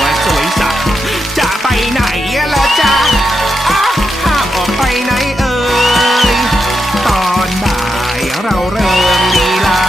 วสวยสักจะไปไหนละจ้าห้ามออกไปไหนเอ่ย ตอนบ่ายเราเริ่มลีลา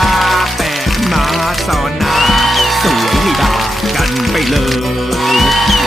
แปบมาสอนหน้า สวยให้ด่ากันไปเลย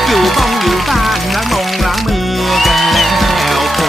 อยู่บ้องอยู่บ้านล้างมงล้างมือกันแล้วโค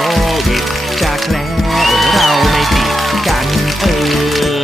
วิดจะแคล้วเราไม่ติดกันเอ่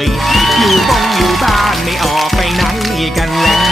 ย อยู่บ้องอยู่บ้านไม่ออกไปไหนกันแล้ว